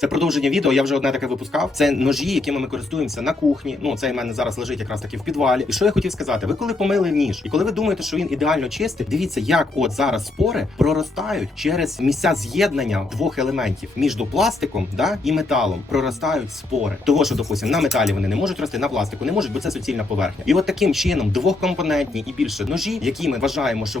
Це продовження відео. Я вже одне таке випускав. Це ножі, якими ми користуємося на кухні. Ну це в мене зараз лежить якраз таки в підвалі. І що я хотів сказати? Ви коли помили ніж, і коли ви думаєте, що він ідеально чистий, дивіться, як от зараз спори проростають через місця з'єднання двох елементів між пластиком да, і металом. Проростають спори. Того, що допустим, на металі вони не можуть рости, на пластику не можуть, бо це суцільна поверхня. І от таким чином двохкомпонентні і більше ножі, які ми вважаємо, що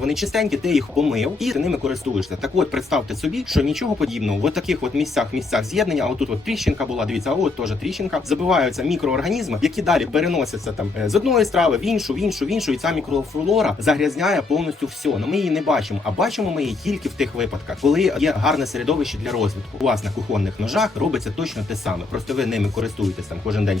вони чистенькі, ти їх помив і ти ними користуєшся. Так от представте собі, що нічого подібного в таких от місцях, місцях з'єднання, а отут от тріщинка була. Дивіться, а от теж тріщинка. Забиваються мікроорганізми, які далі переносяться там е, з одної страви в іншу, в іншу, в іншу, і ця мікрофлора загрязняє повністю все. Ну ми її не бачимо, а бачимо ми її тільки в тих випадках, коли є гарне середовище для розвитку. У вас на кухонних ножах робиться точно те саме. Просто ви ними користуєтесь там кожен день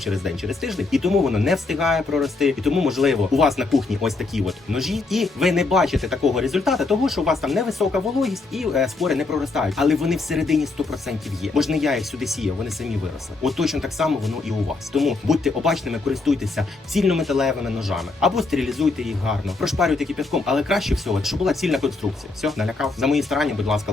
через день, через тиждень, і тому воно не встигає прорости. І тому, можливо, у вас на кухні ось такі от ножі, і ви не бачите такого результату, того що у вас там невисока вологість і е, спори не проростають, але вони всередині 100% є. Бо ж не я сюди сіяв, вони самі виросли. От точно так само воно і у вас. Тому будьте обачними, користуйтеся цільнометалевими ножами або стерилізуйте їх гарно, прошпарюйте кипятком, але краще всього, щоб була цільна конструкція. Все, налякав. За мої старання, будь ласка,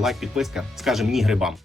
лайк, підписка. Скажем ні грибам.